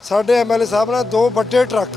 ਸਾਡੇ ਐਮਐਲਏ ਸਾਹਿਬ ਨੇ ਦੋ ਵੱਡੇ ਟਰੱਕ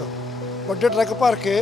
ਵੱਡੇ ਟਰੱਕ ਭਰ ਕੇ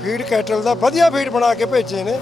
ਫੀਡ ਕੈਟਲ ਦਾ ਵਧੀਆ ਫੀਡ ਬਣਾ ਕੇ ਭੇਜੇ ਨੇ।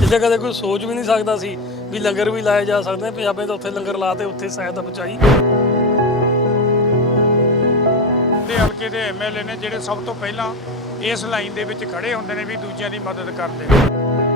ਜਿੱਥੇ ਕਦੇ ਕੋਈ ਸੋਚ ਵੀ ਨਹੀਂ ਸਕਦਾ ਸੀ ਵੀ ਲੰਗਰ ਵੀ ਲਾਏ ਜਾ ਸਕਦੇ ਪੰਜਾਬੇ ਤਾਂ ਉੱਥੇ ਲੰਗਰ ਲਾਤੇ ਉੱਥੇ ਸਹਾਇਤਾ ਪਹੁੰਚਾਈ। ਦੇ ਹਲਕੇ ਦੇ ਐਮਐਲਏ ਨੇ ਜਿਹੜੇ ਸਭ ਤੋਂ ਪਹਿਲਾਂ ਇਸ ਲਾਈਨ ਦੇ ਵਿੱਚ ਖੜੇ ਹੁੰਦੇ ਨੇ ਵੀ ਦੂਜਿਆਂ ਦੀ ਮਦਦ ਕਰਦੇ ਨੇ।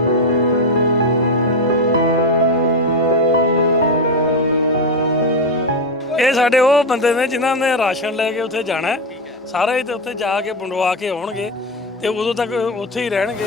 ਇਹ ਸਾਡੇ ਉਹ ਬੰਦੇ ਨੇ ਜਿਨ੍ਹਾਂ ਨੇ ਰਾਸ਼ਨ ਲੈ ਕੇ ਉੱਥੇ ਜਾਣਾ ਸਾਰੇ ਹੀ ਤੇ ਉੱਥੇ ਜਾ ਕੇ ਬੰਡਵਾ ਕੇ ਆਉਣਗੇ ਤੇ ਉਦੋਂ ਤੱਕ ਉੱਥੇ ਹੀ ਰਹਿਣਗੇ।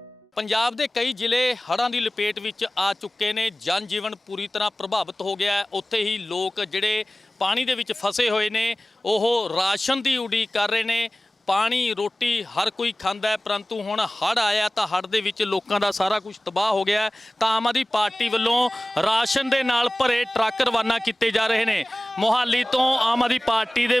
ਪੰਜਾਬ ਦੇ ਕਈ ਜ਼ਿਲ੍ਹੇ ਹੜ੍ਹਾਂ ਦੀ ਲਪੇਟ ਵਿੱਚ ਆ ਚੁੱਕੇ ਨੇ। ਜਨ ਜੀਵਨ ਪੂਰੀ ਤਰ੍ਹਾਂ ਪ੍ਰਭਾਵਿਤ ਹੋ ਗਿਆ ਹੈ। ਉੱਥੇ ਹੀ ਲੋਕ ਜਿਹੜੇ ਪਾਣੀ ਦੇ ਵਿੱਚ ਫਸੇ ਹੋਏ ਨੇ, ਉਹ ਰਾਸ਼ਨ ਦੀ ਉਡੀਕ ਕਰ ਰਹੇ ਨੇ। ਪਾਣੀ, ਰੋਟੀ ਹਰ ਕੋਈ ਖਾਂਦਾ ਹੈ, ਪਰੰਤੂ ਹੁਣ ਹੜ੍ਹ ਆਇਆ ਤਾਂ ਹੜ੍ਹ ਦੇ ਵਿੱਚ ਲੋਕਾਂ ਦਾ ਸਾਰਾ ਕੁਝ ਤਬਾਹ ਹੋ ਗਿਆ ਤਾਂ ਆਮ ਆਦਮੀ ਪਾਰਟੀ ਵੱਲੋਂ ਰਾਸ਼ਨ ਦੇ ਨਾਲ ਭਰੇ ਟਰੱਕ ਰਵਾਨਾ ਕੀਤੇ ਜਾ ਰਹੇ ਨੇ। ਮੋਹਾਲੀ ਤੋਂ ਆਮ ਆਦਮੀ ਪਾਰਟੀ ਦੇ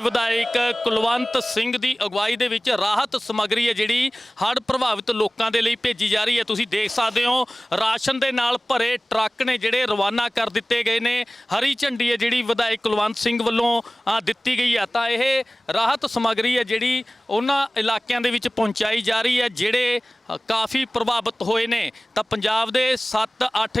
ਵਿਧਾਇਕ ਕੁਲਵੰਤ ਸਿੰਘ ਦੀ ਅਗਵਾਈ ਦੇ ਵਿੱਚ ਰਾਹਤ ਸਮੱਗਰੀ ਹੈ, ਜਿਹੜੀ ਹੜ੍ਹ ਪ੍ਰਭਾਵਿਤ ਲੋਕਾਂ ਦੇ ਲਈ ਭੇਜੀ ਜਾ ਰਹੀ ਹੈ। ਤੁਸੀਂ ਦੇਖ ਸਕਦੇ ਹੋ, ਰਾਸ਼ਨ ਦੇ ਨਾਲ ਭਰੇ ਟਰੱਕ ਨੇ ਜਿਹੜੇ ਰਵਾਨਾ ਕਰ ਦਿੱਤੇ ਗਏ ਨੇ। ਹਰੀ ਝੰਡੀ ਹੈ, ਜਿਹੜੀ ਵਿਧਾਇਕ ਕੁਲਵੰਤ ਸਿੰਘ ਵੱਲੋਂ ਦਿੱਤੀ ਗਈ ਹੈ। ਤਾਂ ਇਹ ਰਾਹਤ ਸਮੱਗਰੀ ਹੈ, ਜਿਹੜੀ ਉਹਨਾਂ ਇਲਾਕਿਆਂ ਦੇ ਵਿੱਚ ਪਹੁੰਚਾਈ ਜਾ ਰਹੀ ਹੈ ਜਿਹੜੇ ਕਾਫੀ ਪ੍ਰਭਾਵਿਤ ਹੋਏ ਨੇ। ਤਾਂ ਪੰਜਾਬ ਦੇ 7-8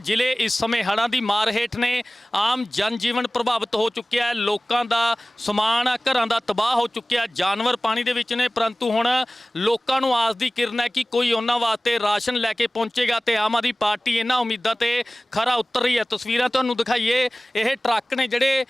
ਜ਼ਿਲ੍ਹੇ ਇਸ ਸਮੇਂ ਹੜ੍ਹਾਂ ਦੀ ਮਾਰ ਹੇਠ ਨੇ। ਆਮ ਜਨ ਜੀਵਨ ਪ੍ਰਭਾਵਿਤ ਹੋ ਚੁੱਕਿਆ ਹੈ ਲੋਕਾਂ ਦਾ ਸਮਾਨ ਘਰਾਂ ਦਾ ਤਬਾਹ ਹੋ ਚੁੱਕਿਆ ਜਾਨਵਰ ਪਾਣੀ ਦੇ ਵਿੱਚ ਨੇ। ਪਰੰਤੂ ਹੁਣ ਲੋਕਾਂ ਨੂੰ ਆਸ ਦੀ ਕਿਰਨ ਹੈ ਕਿ ਕੋਈ ਉਹਨਾਂ ਵਾਸਤੇ ਰਾਸ਼ਨ ਲੈ ਕੇ ਪਹੁੰਚੇਗਾ ਤੇ ਆਮ ਆਦਮੀ ਪਾਰਟੀ ਇਹਨਾਂ ਉਮੀਦਾਂ ਤੇ ਖਰਾ ਉਤਰ ਰਹੀ ਹੈ। ਤਸਵੀਰਾਂ ਤੁਹਾਨੂੰ ਦਿਖਾਈਏ। ਇਹ ਟਰੱਕ ਨੇ ਜਿਹੜੇ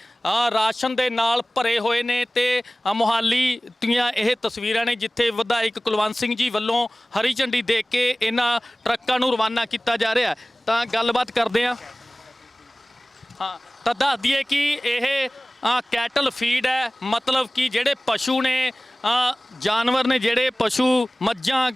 ਰਾਸ਼ਨ ਦੇ ਨਾਲ ਭਰੇ ਹੋਏ ਨੇ ਤੇ ਅ, ਮੋਹਾਲੀ ਦੀਆਂ ਇਹ ਤਸਵੀਰਾਂ ਨੇ ਜਿੱਥੇ ਵਿਧਾਇਕ ਕੁਲਵੰਤ ਸਿੰਘ ਜੀ ਵੱਲੋਂ ਹਰੀ ਝੰਡੀ ਦੇ ਕੇ ਇਹਨਾਂ ਟਰੱਕਾਂ ਨੂੰ ਰਵਾਨਾ ਕੀਤਾ ਜਾ ਰਿਹਾ ਤਾਂ ਗੱਲਬਾਤ ਕਰਦੇ ਹਾਂ। ਹਾਂ, ਤਾਂ ਦੱਸ ਦਈਏ ਕਿ ਇਹ ਕੈਟਲ ਫੀਡ ਹੈ। ਮਤਲਬ ਕਿ ਜਿਹੜੇ ਪਸ਼ੂ ਨੇ, ਆ, ਜਾਨਵਰ ਨੇ ਜਿਹੜੇ ਪਸ਼ੂ ਮੱਝਾਂ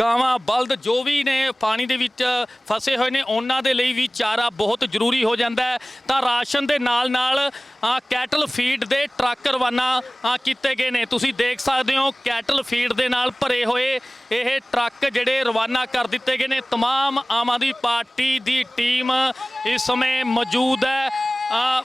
ਗਾਵਾਂ ਬਲਦ ਜੋ ਵੀ ਨੇ ਪਾਣੀ ਦੇ ਵਿੱਚ ਫਸੇ ਹੋਏ ਨੇ ਉਹਨਾਂ ਦੇ ਲਈ ਵੀ ਚਾਰਾ ਬਹੁਤ ਜ਼ਰੂਰੀ ਹੋ ਜਾਂਦਾ ਹੈ ਤਾਂ ਰਾਸ਼ਨ ਦੇ ਨਾਲ ਨਾਲ ਆ ਕੈਟਲ ਫੀਡ ਦੇ ਟਰੱਕ ਰਵਾਨਾ ਆ ਕੀਤੇ ਗਏ ਨੇ ਤੁਸੀਂ ਦੇਖ ਸਕਦੇ ਹੋ ਕੈਟਲ ਫੀਡ ਦੇ ਨਾਲ ਭਰੇ ਹੋਏ ਇਹ ਟਰੱਕ ਜਿਹੜੇ ਰਵਾਨਾ ਕਰ ਦਿੱਤੇ ਗਏ ਨੇ तमाम ਆਮ ਆਦਮੀ ਪਾਰਟੀ ਦੀ ਟੀਮ ਇਸ ਸਮੇਂ ਮੌਜੂਦ ਹੈ ਆ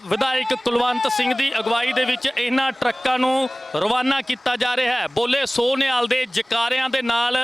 ਵਿਧਾਇਕ ਕੁਲਵੰਤ ਸਿੰਘ ਦੀ ਅਗਵਾਈ ਦੇ ਵਿੱਚ ਇਹਨਾਂ ਟਰੱਕਾਂ ਨੂੰ ਰਵਾਨਾ ਕੀਤਾ ਜਾ ਰਿਹਾ ਹੈ। ਬੋਲੇ ਸੋ ਦੇ ਜਕਾਰਿਆਂ ਦੇ ਨਾਲ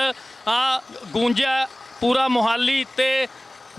ਆ ਗੂੰਜਿਆ ਪੂਰਾ ਮੁਹਾਲੀ ਤੇ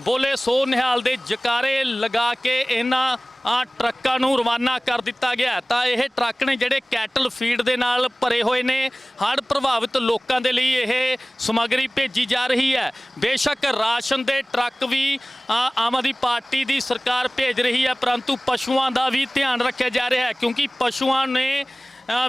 ਬੋਲੇ ਸੋ ਨਿਹਾਲ ਦੇ ਜਕਾਰੇ ਲਗਾ ਕੇ ਇਹਨਾਂ ਆ ਟਰੱਕਾਂ ਨੂੰ ਰਵਾਨਾ ਕਰ ਦਿੱਤਾ ਗਿਆ ਤਾਂ ਇਹ ਟਰੱਕ ਨੇ ਜਿਹੜੇ ਕੈਟਲ ਫੀਡ ਦੇ ਨਾਲ ਭਰੇ ਹੋਏ ਨੇ, ਹੜ੍ਹ ਪ੍ਰਭਾਵਿਤ ਲੋਕਾਂ ਦੇ ਲਈ ਇਹ ਸਮੱਗਰੀ ਭੇਜੀ ਜਾ ਰਹੀ ਹੈ। ਬੇਸ਼ੱਕ ਰਾਸ਼ਨ ਦੇ ਟਰੱਕ ਵੀ ਆਮ ਆਦਮੀ ਪਾਰਟੀ ਦੀ ਸਰਕਾਰ ਭੇਜ ਰਹੀ ਹੈ, ਪਰੰਤੂ ਪਸ਼ੂਆਂ ਦਾ ਵੀ ਧਿਆਨ ਰੱਖਿਆ ਜਾ ਰਿਹਾ ਹੈ, ਕਿਉਂਕਿ ਪਸ਼ੂਆਂ ਨੇ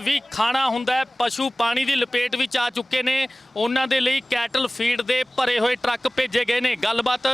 ਵੀ ਖਾਣਾ ਹੁੰਦਾ ਹੈ ਪਸ਼ੂ ਪਾਣੀ ਦੀ ਲਪੇਟ ਵਿੱਚ ਆ ਚੁੱਕੇ ਨੇ। ਉਹਨਾਂ ਦੇ ਲਈ ਕੈਟਲ ਫੀਡ ਦੇ ਭਰੇ ਹੋਏ ਟਰੱਕ ਭੇਜੇ ਗਏ ਨੇ। ਗੱਲਬਾਤ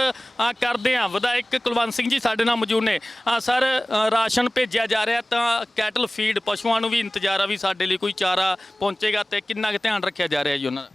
ਕਰਦੇ ਹਾਂ। ਵਿਧਾਇਕ ਕੁਲਵੰਤ ਸਿੰਘ ਜੀ ਸਾਡੇ ਨਾਲ ਮੌਜੂਦ ਨੇ। ਸਰ ਰਾਸ਼ਨ ਭੇਜਿਆ ਜਾ ਰਿਹਾ ਤਾਂ ਕੈਟਲ ਫੀਡ ਪਸ਼ੂਆਂ ਨੂੰ ਵੀ ਇੰਤਜ਼ਾਰ ਆ ਵੀ ਸਾਡੇ ਲਈ ਕੋਈ ਚਾਰਾ ਪਹੁੰਚੇਗਾ ਤੇ ਕਿੰਨਾ ਕੁ ਧਿਆਨ ਰੱਖਿਆ ਜਾ ਰਿਹਾ ਜੀ ਉਹਨਾਂ ਦਾ?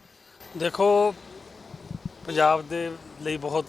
ਦੇਖੋ ਪੰਜਾਬ ਦੇ ਲਈ ਬਹੁਤ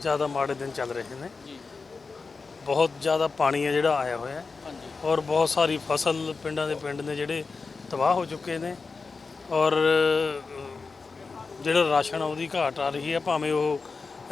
ਜ਼ਿਆਦਾ ਮਾੜੇ ਦਿਨ ਚੱਲ ਰਹੇ ਨੇ। ਬਹੁਤ ਜ਼ਿਆਦਾ ਪਾਣੀ ਹੈ ਜਿਹੜਾ ਆਇਆ ਹੋਇਆ ਹੈ। ਔਰ ਬਹੁਤ ਸਾਰੀ ਫਸਲ ਪਿੰਡਾਂ ਦੇ ਪਿੰਡ ਨੇ ਜਿਹੜੇ ਤਬਾਹ ਹੋ ਚੁੱਕੇ ਨੇ। ਔਰ ਜਿਹੜਾ ਰਾਸ਼ਨ ਆ ਉਹਦੀ ਘਾਟ ਆ ਰਹੀ ਹੈ ਭਾਵੇਂ ਉਹ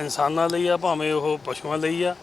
ਇਨਸਾਨਾਂ ਲਈ ਆ ਭਾਵੇਂ ਉਹ ਪਸ਼ੂਆਂ ਲਈ ਆ।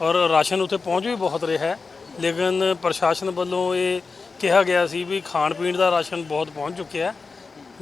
ਔਰ ਰਾਸ਼ਨ ਉੱਥੇ ਪਹੁੰਚ ਵੀ ਬਹੁਤ ਰਿਹਾ ਹੈ। ਲੇਕਿਨ ਪ੍ਰਸ਼ਾਸਨ ਵੱਲੋਂ ਇਹ ਕਿਹਾ ਗਿਆ ਸੀ ਵੀ ਖਾਣ ਪੀਣ ਦਾ ਰਾਸ਼ਨ ਬਹੁਤ ਪਹੁੰਚ ਚੁੱਕਿਆ ਹੈ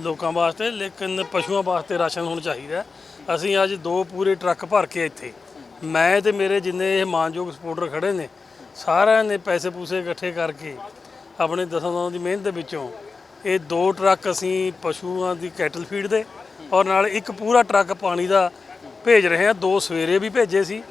ਲੋਕਾਂ ਵਾਸਤੇ ਲੇਕਿਨ ਪਸ਼ੂਆਂ ਵਾਸਤੇ ਰਾਸ਼ਨ ਹੁਣ ਚਾਹੀਦਾ। ਅਸੀਂ ਅੱਜ ਦੋ ਪੂਰੇ ਟਰੱਕ ਭਰ ਕੇ ਇੱਥੇ ਮੈਂ ਤੇ ਮੇਰੇ ਜਿੰਨੇ ਇਹ ਮਾਨਯੋਗ ਸਪੋਰਟਰ ਖੜੇ ਨੇ, ਸਾਰਿਆਂ ਨੇ ਪੈਸੇ ਪੂਸੇ ਇਕੱਠੇ ਕਰਕੇ ਆਪਣੇ ਦਸਾਂ ਦਿਨਾਂ ਦੀ ਮਿਹਨਤ ਦੇ ਵਿੱਚੋਂ ਇਹ ਦੋ ਟਰੱਕ ਅਸੀਂ ਪਸ਼ੂਆਂ ਦੀ ਕੈਟਲ ਫੀਡ ਦੇ ਔਰ ਨਾਲ ਇੱਕ ਪੂਰਾ ਟਰੱਕ ਪਾਣੀ ਦਾ ਭੇਜ ਰਹੇ ਹਾਂ। ਦੋ ਸਵੇਰੇ ਵੀ ਭੇਜੇ ਸੀ।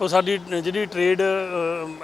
ਉਹ ਸਾਡੀ ਜਿਹੜੀ ਟ੍ਰੇਡ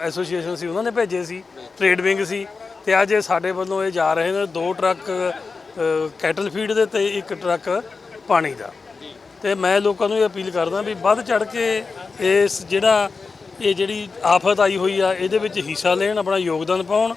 ਐਸੋਸੀਏਸ਼ਨ ਸੀ, ਉਹਨਾਂ ਨੇ ਭੇਜੇ ਸੀ। ਟ੍ਰੇਡ ਵਿੰਗ ਸੀ ਤੇ ਅੱਜ ਇਹ ਸਾਡੇ ਵੱਲੋਂ ਇਹ ਜਾ ਰਹੇ ਨੇ ਦੋ ਟਰੱਕ ਕੈਟਲ ਫੀਡ ਦੇ ਤੇ ਇੱਕ ਟਰੱਕ ਪਾਣੀ ਦਾ। ਤੇ ਮੈਂ ਲੋਕਾਂ ਨੂੰ ਇਹ ਅਪੀਲ ਕਰਦਾ ਵੀ ਵੱਧ ਚੜ ਕੇ ਇਸ ਜਿਹੜਾ ਇਹ ਜਿਹੜੀ ਆਫਤ ਆਈ ਹੋਈ ਆ, ਇਹਦੇ ਵਿੱਚ ਹਿੱਸਾ ਲੈਣ, ਆਪਣਾ ਯੋਗਦਾਨ ਪਾਉਣ।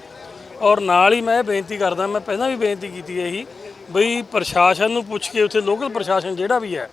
ਔਰ ਨਾਲ ਹੀ ਮੈਂ ਬੇਨਤੀ ਕਰਦਾ, ਮੈਂ ਪਹਿਲਾਂ ਵੀ ਬੇਨਤੀ ਕੀਤੀ ਹੈ ਇਹੀ, ਬਈ ਪ੍ਰਸ਼ਾਸਨ ਨੂੰ ਪੁੱਛ ਕੇ ਉੱਥੇ ਲੋਕਲ ਪ੍ਰਸ਼ਾਸਨ ਜਿਹੜਾ ਵੀ ਹੈ,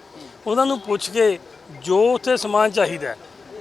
ਉਹਨਾਂ ਨੂੰ ਪੁੱਛ ਕੇ ਜੋ ਉੱਥੇ ਸਮਾਨ ਚਾਹੀਦਾ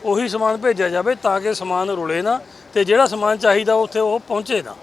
ਉਹੀ ਸਮਾਨ ਭੇਜਿਆ ਜਾਵੇ ਤਾਂ ਕਿ ਸਮਾਨ ਰੁਲੇ ਨਾ ਤੇ ਜਿਹੜਾ ਸਮਾਨ ਚਾਹੀਦਾ ਉੱਥੇ ਉਹ ਪਹੁੰਚੇ ਨਾ।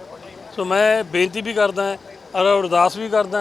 ਸੋ ਮੈਂ ਬੇਨਤੀ ਵੀ ਕਰਦਾ ਔਰ ਅਰਦਾਸ ਵੀ ਕਰਦਾ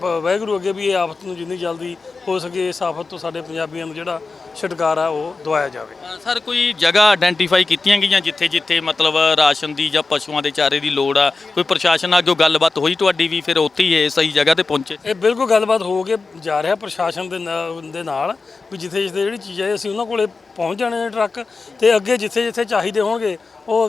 ਵਾਹਿਗੁਰੂ ਅੱਗੇ ਵੀ ਇਹ ਆਫਤ ਨੂੰ ਜਿੰਨੀ ਜਲਦੀ ਹੋ ਸਕੇ, ਇਸ ਆਫਤ ਤੋਂ ਸਾਡੇ ਪੰਜਾਬੀਆਂ ਨੂੰ ਜਿਹੜਾ ਛੁਟਕਾਰਾ ਉਹ ਦਵਾਇਆ ਜਾਵੇ। ਸਰ ਕੋਈ ਜਗ੍ਹਾ ਆਇਡੈਂਟੀਫਾਈ ਕੀਤੀਆਂ ਗਈਆਂ ਜਿੱਥੇ ਜਿੱਥੇ ਮਤਲਬ ਰਾਸ਼ਨ ਦੀ ਜਾਂ ਪਸ਼ੂਆਂ ਦੇ ਚਾਰੇ ਦੀ ਲੋੜ ਆ? ਕੋਈ ਪ੍ਰਸ਼ਾਸਨ ਨਾਲ ਅੱਗੇ ਗੱਲਬਾਤ ਹੋਈ ਤੁਹਾਡੀ ਵੀ ਫਿਰ ਉੱਥੇ ਹੀ ਇਹ ਸਹੀ ਜਗ੍ਹਾ ਤੇ ਪਹੁੰਚੇ? ਇਹ ਬਿਲਕੁਲ ਗੱਲਬਾਤ ਹੋ ਕੇ ਜਾ ਰਿਹਾ ਪ੍ਰਸ਼ਾਸਨ ਦੇ ਨਾਲ- ਦੇ ਨਾਲ ਵੀ ਜਿੱਥੇ ਜਿੱਥੇ ਜਿਹੜੀ ਚੀਜ਼ਾਂ ਹੈ ਅਸੀਂ ਉਹਨਾਂ ਕੋਲੇ ਪਹੁੰਚ ਜਾਣੇ ਨੇ ਟਰੱਕ ਤੇ ਅੱਗੇ ਜਿੱਥੇ ਜਿੱਥੇ ਚਾਹੀਦੇ ਹੋਣਗੇ ਉਹ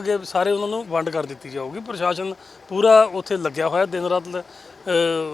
ਅੱਗੇ ਸਾਰੇ ਉਹਨਾਂ ਨੂੰ ਵੰਡ ਕਰ ਦਿੱਤੀ ਜਾਊਗੀ। ਪ੍ਰਸ਼ਾਸਨ ਪੂਰਾ ਉੱਥੇ ਲੱਗਿਆ ਹੋਇਆ ਦਿਨ ਰਾਤ ਲ-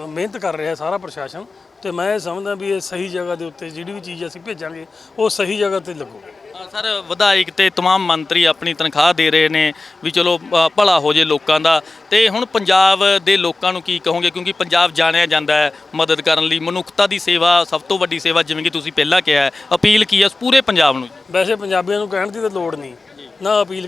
ਮਿਹਨਤ ਕਰ ਰਿਹਾ ਸਾਰਾ ਪ੍ਰਸ਼ਾਸਨ। ਤੇ ਮੈਂ ਇਹ ਸਮਝਦਾ ਵੀ ਇਹ ਸਹੀ ਜਗ੍ਹਾ ਦੇ ਉੱਤੇ ਜਿਹੜੀ ਵੀ ਚੀਜ਼ ਅਸੀਂ ਭੇਜਾਂਗੇ ਉਹ ਸਹੀ ਜਗ੍ਹਾ ਤੇ ਲੱਗੂਗੀ ਅ, ਸਰ ਵਿਧਾਇਕ ਤੇ तमाम ਮੰਤਰੀ ਆਪਣੀ ਤਨਖਾਹ ਦੇ ਰਹੇ ਨੇ ਵੀ ਚਲੋ ਅ, ਭਲਾ ਹੋ ਜੇ ਲੋਕਾਂ ਦਾ ਤੇ ਹੁਣ ਪੰਜਾਬ ਦੇ ਲੋਕਾਂ ਨੂੰ ਕੀ ਕਹੋਗੇ ਕਿਉਂਕਿ ਪੰਜਾਬ ਜਾਣਿਆ ਜਾਂਦਾ ਹੈ ਮਦਦ ਕਰਨ ਲਈ ਮਨੁੱਖਤਾ ਦੀ ਸੇਵਾ ਸਭ ਤੋਂ ਵੱਡੀ ਸੇਵਾ ਜਿਵੇਂ ਕਿ ਤੁਸੀਂ ਪਹਿਲਾਂ ਕਿਹਾ ਹੈ ਅਪੀਲ ਕੀ ਹੈ ਪੂਰੇ ਪੰਜਾਬ ਨੂੰ ਵੈਸੇ ਪੰਜਾਬੀਆਂ ਨੂੰ ਕਹਿਣ ਦੀ ਤਾਂ ਲੋੜ ਨਹੀਂ ਨਾ ਅਪੀਲ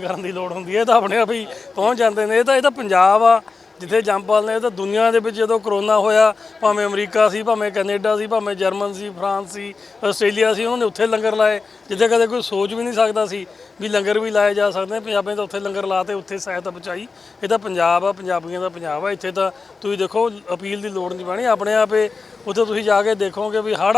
ਕਰਨ ਦੀ ਲੋੜ ਹੁੰਦੀ ਹੈ ਇਹ ਤਾਂ ਆਪਣੇ ਆਪ ਹੀ ਪਹੁੰਚ ਜਾਂਦੇ ਨੇ ਇਹ ਤਾਂ ਇਹ ਤਾਂ ਪੰਜਾਬ ਆ ਜਿੱਥੇ ਜੰਪਲ ਨੇ ਤਾਂ ਦੁਨੀਆ ਦੇ ਵਿੱਚ ਜਦੋਂ ਕਰੋਨਾ ਹੋਇਆ, ਭਾਵੇਂ ਅਮਰੀਕਾ ਸੀ, ਭਾਵੇਂ ਕੈਨੇਡਾ ਸੀ, ਭਾਵੇਂ ਜਰਮਨ ਸੀ, ਫਰਾਂਸ ਸੀ, ਆਸਟ੍ਰੇਲੀਆ ਸੀ, ਉਹਨਾਂ ਨੇ ਉੱਥੇ ਲੰਗਰ ਲਾਏ, ਜਿੱਥੇ ਕਦੇ ਕੋਈ ਸੋਚ ਵੀ ਨਹੀਂ ਸਕਦਾ ਸੀ ਵੀ ਲੰਗਰ ਵੀ ਲਾਏ ਜਾ ਸਕਦੇ ਪੰਜਾਬੀਆਂ ਤਾਂ ਉੱਥੇ ਲੰਗਰ ਲਾਤੇ, ਉੱਥੇ ਸਹਾਇਤਾ ਪਹੁੰਚਾਈ। ਇਹ ਤਾਂ ਪੰਜਾਬ ਆ, ਪੰਜਾਬੀਆਂ ਦਾ ਪੰਜਾਬ ਆ। ਇੱਥੇ ਤਾਂ ਤੁਸੀਂ ਦੇਖੋ, ਅਪੀਲ ਦੀ ਲੋੜ ਨਹੀਂ ਪੈਣੀ, ਆਪਣੇ ਆਪੇ ਉੱਥੇ ਤੁਸੀਂ ਜਾ ਕੇ ਦੇਖੋਗੇ ਵੀ ਹੜ੍ਹ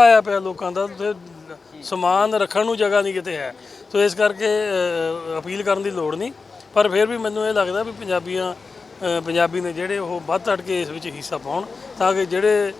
ਆਇਆ ਪਿਆ ਲੋਕਾਂ ਦਾ, ਉੱਥੇ ਸਮਾਨ ਰੱਖਣ ਨੂੰ ਜਗ੍ਹਾ ਨਹੀਂ ਕਿਤੇ ਹੈ। ਸੋ ਇਸ ਕਰਕੇ ਅਪੀਲ ਕਰਨ ਦੀ ਲੋੜ ਨਹੀਂ। ਪਰ ਫਿਰ ਵੀ ਮੈਨੂੰ ਇਹ ਲੱਗਦਾ ਵੀ ਪੰਜਾਬੀਆਂ ਪੰਜਾਬੀ ਨੇ ਜਿਹੜੇ ਉਹ ਵੱਧ ਚੜ ਕੇ ਇਸ ਵਿੱਚ ਹਿੱਸਾ ਪਾਉਣ ਤਾਂ ਕਿ ਜਿਹੜੇ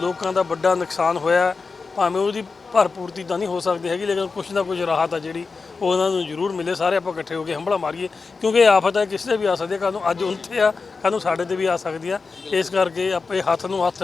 ਲੋਕਾਂ ਦਾ ਵੱਡਾ ਨੁਕਸਾਨ ਹੋਇਆ, ਭਾਵੇਂ ਉਹਦੀ ਭਰਪੂਰਤੀ ਤਾਂ ਨਹੀਂ ਹੋ ਸਕਦੀ ਹੈਗੀ, ਲੇਕਿਨ ਕੁਛ ਨਾ ਕੁਛ ਰਾਹਤ ਆ ਜਿਹੜੀ ਉਹ ਉਹਨਾਂ ਨੂੰ ਜ਼ਰੂਰ ਮਿਲੇ। ਸਾਰੇ ਆਪਾਂ ਇਕੱਠੇ ਹੋ ਕੇ ਹੰਭਲਾ ਮਾਰੀਏ, ਕਿਉਂਕਿ ਇਹ ਆਫਤ ਹੈ, ਕਿਸੇ ਤੇ ਵੀ ਆ ਸਕਦੀ ਹੈ ਕੱਲ੍ਹ ਨੂੰ ਅੱਜ ਉੱਥੇ ਆ ਕੱਲ੍ਹ ਨੂੰ ਸਾਡੇ ਤੇ ਵੀ ਆ ਸਕਦੀ ਆ। ਇਸ ਕਰਕੇ ਆਪੇ ਹੱਥ ਨੂੰ ਹੱਥ,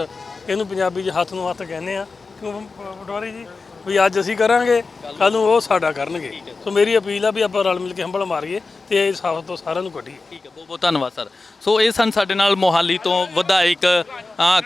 ਇਹਨੂੰ ਪੰਜਾਬੀ 'ਚ ਹੱਥ ਨੂੰ ਹੱਥ ਕਹਿੰਦੇ ਆ। ਕਿਉਂ, ਪਟਵਾਰੀ ਜੀ? ਵੀ ਅੱਜ ਅਸੀਂ ਕਰਾਂਗੇ ਕੱਲ ਨੂੰ ਉਹ ਸਾਡਾ ਕਰਨਗੇ। ਸੋ ਮੇਰੀ ਅਪੀਲ ਆ ਵੀ ਆਪਾਂ ਰਲ ਮਿਲ ਕੇ ਹੰਭਲ ਮਾਰੀਏ ਤੇ ਇਸ ਆਫਤ ਤੋਂ ਸਾਰਿਆਂ ਨੂੰ ਕੱਢੀਏ ਠੀਕ ਹੈ ਬਹੁਤ ਬਹੁਤ ਧੰਨਵਾਦ ਸਰ। ਸੋ ਇਹ ਸਨ ਸਾਡੇ ਨਾਲ ਮੋਹਾਲੀ ਤੋਂ ਵਿਧਾਇਕ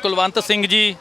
ਕੁਲਵੰਤ ਸਿੰਘ ਜੀ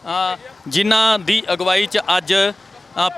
ਜਿਨ੍ਹਾਂ ਦੀ ਅਗਵਾਈ 'ਚ ਅੱਜ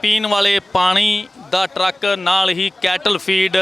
ਪੀਣ ਵਾਲੇ ਪਾਣੀ ਦਾ ਟਰੱਕ ਨਾਲ ਹੀ ਕੈਟਲ ਫੀਡ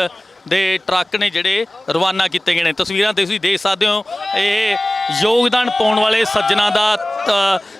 ਦੇ ਟਰੱਕ ਨੇ ਜਿਹੜੇ ਰਵਾਨਾ ਕੀਤੇ ਗਏ ਨੇ। ਤਸਵੀਰਾਂ ਤੁਸੀਂ ਦੇਖ ਸਕਦੇ ਹੋ ਇਹ ਯੋਗਦਾਨ ਪਾਉਣ ਵਾਲੇ ਸੱਜਣਾ ਦਾ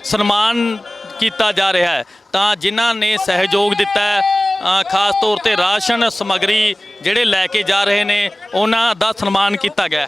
ਸਨਮਾਨ ਕੀਤਾ ਜਾ ਰਿਹਾ ਹੈ। ਤਾਂ ਜਿਨ੍ਹਾਂ ਨੇ ਸਹਿਯੋਗ ਦਿੱਤਾ ਹੈ ਖਾਸ ਤੌਰ ਤੇ ਰਾਸ਼ਨ ਸਮੱਗਰੀ ਜਿਹੜੇ ਲੈ ਕੇ ਜਾ ਰਹੇ ਨੇ ਉਹਨਾਂ ਦਾ ਸਨਮਾਨ ਕੀਤਾ ਗਿਆ ਹੈ।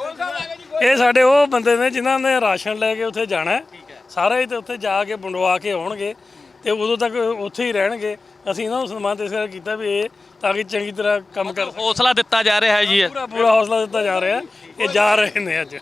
ਇਹ ਸਾਡੇ ਉਹ ਬੰਦੇ ਨੇ ਜਿਨ੍ਹਾਂ ਨੇ ਰਾਸ਼ਨ ਲੈ ਕੇ ਉੱਥੇ ਜਾਣਾ ਹੈ। ਸਾਰੇ ਹੀ ਤੇ ਉੱਥੇ ਜਾ ਕੇ ਵੰਡਵਾ ਕੇ ਆਉਣਗੇ ਤੇ ਉਦੋਂ ਤੱਕ ਉੱਥੇ ਹੀ ਰਹਿਣਗੇ। ਅਸੀਂ ਇਹਨਾਂ ਨੂੰ ਸਨਮਾਨਿਤ ਇਸ ਕਰਕੇ ਕੀਤਾ ਵੀ ਇਹ ਤਾਂ ਕਿ ਚੰਗੀ ਤਰ੍ਹਾਂ ਕੰਮ ਕਰ ਹੌਸਲਾ ਦਿੱਤਾ ਜਾ ਰਿਹਾ ਹੈ ਜੀ। ਪੂਰਾ ਪੂਰਾ ਹੌਸਲਾ ਦਿੱਤਾ ਜਾ ਰਿਹਾ ਇਹ ਜਾ ਰਹੇ ਨੇ ਅੱਜ। ਅ,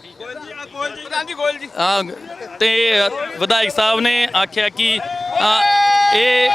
ਤੇ ਵਿਧਾਇਕ ਸਾਹਿਬ ਨੇ ਆਖਿਆ ਕਿ ਇਹ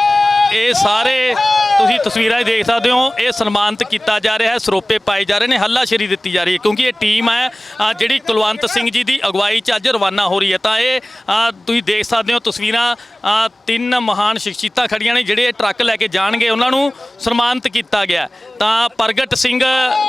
ਇਹ ਸਾਰੇ ਤੁਸੀਂ ਤਸਵੀਰਾਂ ਹੀ ਦੇਖ ਸਕਦੇ ਹੋ ਇਹ ਸਨਮਾਨਿਤ ਕੀਤਾ ਜਾ ਰਿਹਾ ਹੈ ਸਰੋਪੇ ਪਾਏ ਜਾ ਰਹੇ ਨੇ ਹੱਲਾਸ਼ੇਰੀ ਦਿੱਤੀ ਜਾ ਰਹੀ ਹੈ ਕਿਉਂਕਿ ਇਹ ਟੀਮ ਹੈ ਅ, ਜਿਹੜੀ ਕੁਲਵੰਤ ਸਿੰਘ ਜੀ ਦੀ ਅਗਵਾਈ 'ਚ ਅੱਜ ਰਵਾਨਾ ਹੋ ਰਹੀ ਹੈ। ਤਾਂ ਇਹ ਅ, ਤੁਸੀਂ ਦੇਖ ਸਕਦੇ ਹੋ ਤਸਵੀਰਾਂ ਅ, ਤਿੰਨ ਮਹਾਨ ਸ਼ਖਸੀਅਤਾਂ ਖੜੀਆਂ ਨੇ ਜਿਹੜੇ ਇਹ ਟਰੱਕ ਲੈ ਕੇ ਜਾਣਗੇ ਉਹਨਾਂ ਨੂੰ ਸਨਮਾਨਿਤ ਕੀਤਾ ਗਿਆ ਤਾਂ ਪ੍ਰਗਟ ਸਿੰਘ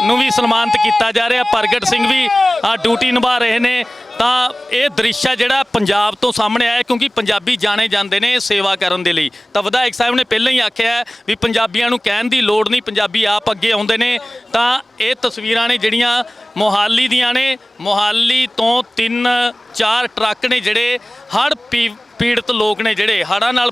ਨੂੰ ਵੀ ਸਨਮਾਨਿਤ ਕੀਤਾ ਜਾ ਰਿਹਾ ਪ੍ਰਗਟ ਸਿੰਘ ਵੀ ਅ, ਡਿਊਟੀ ਨਿਭਾ ਰਹੇ ਨੇ। ਤਾਂ ਇਹ ਦ੍ਰਿਸ਼ ਹੈ ਜਿਹੜਾ ਪੰਜਾਬ ਤੋਂ ਸਾਹਮਣੇ ਆਇਆ ਕਿਉਂਕਿ ਪੰਜਾਬੀ ਜਾਣੇ ਜਾਂਦੇ ਨੇ ਸੇਵਾ ਕਰਨ ਦੇ ਲਈ। ਤਾਂ ਵਿਧਾਇਕ ਸਾਹਿਬ ਨੇ ਪਹਿਲਾਂ ਹੀ ਆਖਿਆ ਹੈ ਵੀ ਪੰਜਾਬੀਆਂ ਨੂੰ ਕਹਿਣ ਦੀ ਲੋੜ ਨਹੀਂ, ਪੰਜਾਬੀ ਆਪ ਅੱਗੇ ਆਉਂਦੇ ਨੇ, ਤਾਂ ਇਹ ਤਸਵੀਰਾਂ ਨੇ ਜਿਹੜੀਆਂ ਮੋਹਾਲੀ ਦੀਆਂ ਨੇ। ਮੋਹਾਲੀ ਤੋਂ ਤਿੰਨ, ਚਾਰ ਟਰੱਕ ਨੇ ਜਿਹੜੇ ਹੜ੍ਹ ਪੀ, ਪੀੜਤ ਲੋਕ ਨੇ ਜਿਹੜੇ ਹੜ੍ਹਾਂ ਨਾਲ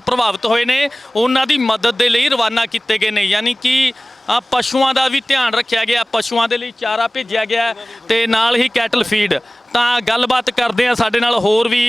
ਪ੍ਰਭਾਵਿਤ ਹੋਏ ਨੇ। ਉਹਨਾਂ ਦੀ ਮਦਦ ਦੇ ਲਈ ਰਵਾਨਾ ਕੀਤੇ ਗਏ ਨੇ। ਯਾਨੀ ਕਿ ਆ ਪਸ਼ੂਆਂ ਦਾ ਵੀ ਧਿਆਨ ਰੱਖਿਆ ਗਿਆ, ਪਸ਼ੂਆਂ ਦੇ ਲਈ ਚਾਰਾ ਭੇਜਿਆ ਗਿਆ ਹੈ ਤੇ ਨਾਲ ਹੀ ਕੈਟਲ ਫੀਡ। ਤਾਂ ਗੱਲਬਾਤ ਕਰਦੇ ਆ ਸਾਡੇ ਨਾਲ ਹੋਰ ਵੀ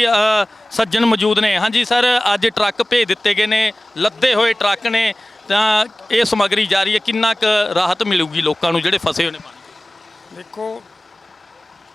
ਸੱਜਣ ਮੌਜੂਦ ਨੇ। ਹਾਂਜੀ ਸਰ, ਅੱਜ ਟਰੱਕ ਭੇਜ ਦਿੱਤੇ ਗਏ ਨੇ, ਲੱਦੇ ਹੋਏ ਟਰੱਕ ਨੇ। ਤਾਂ ਇਹ ਸਮੱਗਰੀ ਜਾਰੀ ਹੈ, ਕਿੰਨਾ ਕੁ ਰਾਹਤ ਮਿਲੂਗੀ ਲੋਕਾਂ ਨੂੰ ਜਿਹੜੇ ਫਸੇ ਹੋਏ ਨੇ? ਪਾਣੀ ਦੇਖੋ,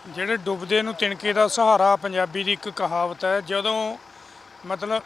ਜਿਹੜੇ ਡੁੱਬਦੇ ਨੂੰ ਤਿਣਕੇ ਦਾ ਸਹਾਰਾ ਪੰਜਾਬੀ ਦੀ ਇੱਕ ਕਹਾਵਤ ਹੈ, ਜਦੋਂ ਮਤਲਬ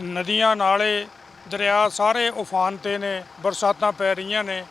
ਨਦੀਆਂ ਨਾਲੇ ਦਰਿਆ ਸਾਰੇ ਉਫਾਨ ਤੇ ਨੇ, ਬਰਸਾਤਾਂ ਪੈ ਰਹੀਆਂ ਨੇ,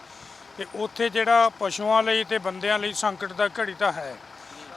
ਤੇ ਉੱਥੇ ਜਿਹੜਾ ਪਸ਼ੂਆਂ ਲਈ ਤੇ ਬੰਦਿਆਂ ਲਈ ਸੰਕਟ ਦਾ ਘੜੀ ਤਾਂ ਹੈ।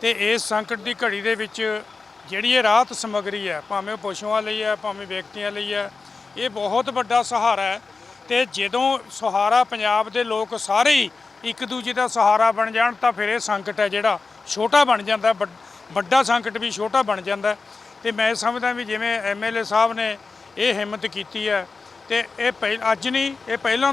ਤੇ ਇਸ ਸੰਕਟ ਦੀ ਘੜੀ ਦੇ ਵਿੱਚ ਜਿਹੜੀ ਇਹ ਰਾਹਤ ਸਮੱਗਰੀ ਹੈ, ਭਾਵੇਂ ਉਹ ਪਸ਼ੂਆਂ ਲਈ ਹੈ, ਭਾਵੇਂ ਵਿਅਕਤੀਆਂ ਲਈ ਹੈ, ਇਹ ਬਹੁਤ ਵੱਡਾ ਸਹਾਰਾ ਹੈ। ਤੇ ਜਦੋਂ ਸਹਾਰਾ ਪੰਜਾਬ ਦੇ ਲੋਕ ਸਾਰੇ ਹੀ ਇੱਕ ਦੂਜੇ ਦਾ ਸਹਾਰਾ ਬਣ ਜਾਣ ਤਾਂ ਫਿਰ ਇਹ ਸੰਕਟ ਹੈ ਜਿਹੜਾ ਛੋਟਾ ਬਣ ਜਾਂਦਾ ਹੈ, ਵੱਡਾ ਸੰਕਟ ਵੀ ਛੋਟਾ ਬਣ ਜਾਂਦਾ ਹੈ। ਤੇ ਮੈਂ ਸਮਝਦਾ ਵੀ ਜਿਵੇਂ ਐਮਐਲਏ ਸਾਹਿਬ ਨੇ ਇਹ ਹਿੰਮਤ ਕੀਤੀ ਹੈ ਤੇ ਇਹ ਪਹਿ- ਅੱਜ ਨਹੀਂ ਇਹ ਪਹਿਲਾਂ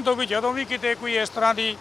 ਤੋਂ ਵੀ ਜਦੋਂ ਵੀ ਕਿਤੇ ਕੋਈ ਇਸ ਤਰ੍ਹਾਂ ਦੀ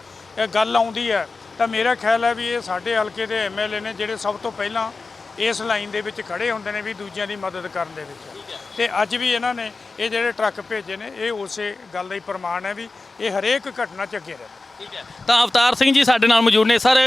ਗੱਲ ਆਉਂਦੀ ਹੈ ਤਾਂ ਮੇਰਾ ਖਿਆਲ ਹੈ ਵੀ ਇਹ ਸਾਡੇ ਹਲਕੇ ਦੇ ਐਮਐਲਏ ਨੇ ਜਿਹੜੇ ਸਭ ਤੋਂ ਪਹਿਲਾਂ ਇਸ ਲਾਈਨ ਦੇ ਵਿੱਚ ਖੜੇ ਹੁੰਦੇ ਨੇ ਵੀ ਦੂਜਿਆਂ ਦੀ ਮਦਦ ਕਰਨ ਦੇ ਵਿੱਚ। ਤੇ ਅੱਜ ਵੀ ਇਹਨਾਂ ਨੇ ਇਹ ਜਿਹੜੇ ਟਰੱਕ ਭੇਜੇ ਨੇ ਇਹ ਉਸੇ ਗੱਲ ਦਾ ਹੀ ਪ੍ਰਮਾਣ ਹੈ ਵੀ ਇਹ ਹਰੇਕ ਘਟਨਾ 'ਚ ਅੱਗੇ ਰਹਿੰਦੇ ਠੀਕ ਹੈ। ਤਾਂ ਅਵਤਾਰ ਸਿੰਘ ਜੀ ਸਾਡੇ ਨਾਲ ਮੌਜੂਦ ਨੇ। ਸਰ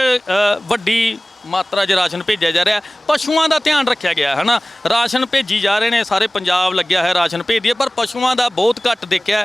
ਵੱਡੀ ਮਾਤਰਾ 'ਚ ਰਾਸ਼ਨ ਭੇਜਿਆ ਜਾ ਰਿਹਾ। ਪਸ਼ੂਆਂ ਦਾ ਧਿਆਨ ਰੱਖਿਆ ਗਿਆ ਹੈ ਨਾ ਰਾਸ਼ਨ ਭੇਜੀ ਜਾ ਰਹੇ ਨੇ ਸਾਰੇ ਪੰਜਾਬ ਲੱਗਿਆ ਹੈ ਰਾਸ਼ਨ ਭੇਜਦੀ ਹੈ ਪਰ ਪਸ਼ੂਆਂ ਦਾ ਬਹੁਤ ਘੱਟ ਦੇਖਿਆ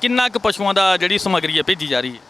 ਕਿੰਨਾ ਕੁ ਪਸ਼ੂਆਂ ਦਾ ਜਿਹੜੀ ਸਮੱਗਰੀ ਹੈ ਭੇਜੀ ਜਾ ਰਹੀ ਹੈ?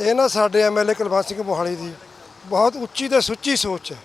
ਇਹ ਨਾ ਸਾਡੇ ਐਮਐਲਏ ਕੁਲਵੰਤ ਸਿੰਘ ਮੋਹਾਲੀ ਦੀ ਬਹੁਤ ਉੱਚੀ ਤੇ ਸੁੱਚੀ ਸੋਚ ਹੈ।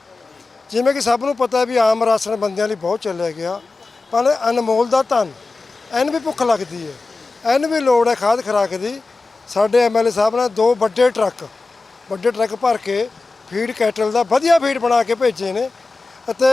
ਜਿਵੇਂ ਕਿ ਸਭ ਨੂੰ ਪਤਾ ਹੈ ਵੀ ਆਮ ਰਾਸ਼ਨ ਬੰਦਿਆਂ ਲਈ ਬਹੁਤ ਚੱਲਿਆ ਗਿਆ, ਪਰ ਅਨਮੋਲ ਦਾ ਧਨ ਐਨ ਵੀ ਭੁੱਖ ਲੱਗਦੀ ਹੈ। ਐਨ ਵੀ ਲੋੜ ਹੈ ਖਾਦ ਖਰਾਕ ਦੀ। ਸਾਡੇ ਐਮਐਲਏ ਸਾਹਿਬ ਨੇ ਦੋ ਵੱਡੇ ਟਰੱਕ ਵੱਡੇ ਟਰੱਕ ਭਰ ਕੇ ਫੀਡ ਕੈਟਲ ਦਾ ਵਧੀਆ ਫੀਡ ਬਣਾ ਕੇ ਭੇਜੇ ਨੇ ਅਤੇ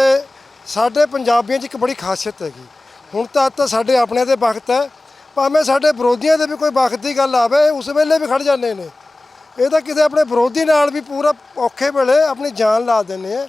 ਸਾਡੇ ਪੰਜਾਬੀਆਂ 'ਚ ਇੱਕ ਬੜੀ ਖਾਸੀਅਤ ਹੈਗੀ। ਹੁਣ ਤਾਂ ਤਾਂ ਸਾਡੇ ਆਪਣੇ ਤੇ ਵਕਤ ਹੈ, ਭਾਵੇਂ ਸਾਡੇ ਵਿਰੋਧੀਆਂ ਦੇ ਵੀ ਕੋਈ ਵਕਤ ਦੀ ਗੱਲ ਆਵੇ, ਉਸ ਵੇਲੇ ਵੀ ਖੜ ਜਾਂਦੇ ਨੇ। ਇਹ ਤਾਂ ਕਿਤੇ ਆਪਣੇ ਵਿਰੋਧੀ ਨਾਲ ਵੀ ਪੂਰਾ ਔਖੇ ਵੇਲੇ ਆਪਣੀ ਜਾਨ ਲਾ ਦਿੰਦੇ ਆ।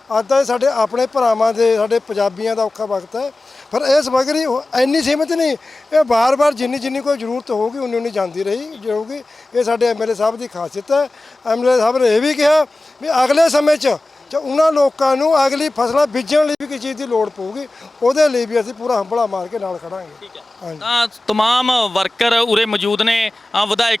ਅੱਜ ਤਾਂ ਇਹ ਸਾਡੇ ਆਪਣੇ ਭਰਾਵਾਂ ਦੇ, ਸਾਡੇ ਪੰਜਾਬੀਆਂ ਦਾ ਔਖਾ ਵਕਤ ਹੈ। ਪਰ ਇਹ ਸਮੱਗਰੀ ਉਹ ਇੰਨੀ ਸੀਮਿਤ ਨਹੀਂ। ਇਹ ਬਾਰ-ਬਾਰ ਜਿੰਨੀ ਜਿੰਨੀ ਕੋਈ ਜ਼ਰੂਰਤ ਹੋਊਗੀ, ਉਨੀ ਉਨੀ ਜਾਂਦੀ ਰਹੀ, ਜਾਊਗੀ। ਇਹ ਸਾਡੇ ਐਮਐਲਏ ਸਾਹਿਬ ਦੀ ਖਾਸੀਅਤ ਹੈ। ਐਮਐਲਏ ਸਾਹਿਬ ਨੇ ਇਹ ਵੀ ਕਿਹਾ ਵੀ ਅਗਲੇ ਸਮੇਂ 'ਚ ਜੇ ਉਹਨਾਂ ਲੋਕਾਂ ਨੂੰ ਅਗਲੀ ਫਸਲਾਂ ਬੀਜਣ ਲਈ ਵੀ ਕਿਸੇ ਚੀਜ਼ ਦੀ ਲੋੜ ਪਊਗੀ ਉਹਦੇ ਲਈ ਵੀ ਅਸੀਂ ਪੂਰਾ ਹੰਬਲਾ ਮਾਰ ਕੇ ਨਾਲ ਖੜਾਂਗੇ। ਹਾਂਜੀ। ਤਾਂ ਤਮਾਮ ਵਰਕਰ ਉਰੇ ਮੌਜੂਦ ਨੇ। ਅ, ਵਿਧਾਇਕ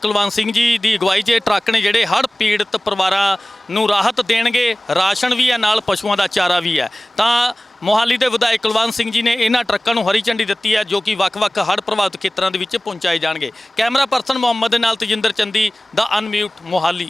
ਕੁਲਵੰਤ ਸਿੰਘ ਜੀ ਦੀ ਅਗਵਾਈ 'ਚ ਇਹ ਟਰੱਕ ਨੇ ਜਿਹੜੇ ਹੜ੍ਹ ਪੀੜਤ ਪਰਿਵਾਰਾਂ ਨੂੰ ਰਾਹਤ ਦੇਣਗੇ। ਰਾਸ਼ਨ ਵੀ ਹੈ ਨਾਲ ਪਸ਼ੂਆਂ ਦਾ ਚਾਰਾ ਵੀ ਹੈ। ਤਾਂ ਮੋਹਾਲੀ ਦੇ ਵਿਧਾਇਕ ਕੁਲਵੰਤ ਸਿੰਘ ਜੀ ਨੇ ਇਹਨਾਂ ਟਰੱਕਾਂ ਨੂੰ ਹਰੀ ਝੰਡੀ ਦਿੱਤੀ ਹੈ ਜੋ ਕਿ ਵੱਖ-ਵੱਖ ਹੜ੍ਹ ਪ੍ਰਭਾਵਿਤ ਖੇਤਰਾਂ ਦੇ ਵਿੱਚ ਪਹੁੰਚਾਏ ਜਾਣਗੇ। ਕੈਮਰਾ ਪਰਸਨ ਮੁਹੰਮਦ ਦੇ ਨਾਲ ਤਜਿੰਦਰ ਚੰਦੀ ਦਾ ਅਨਮਿਊਟ ਮੋਹਾਲੀ।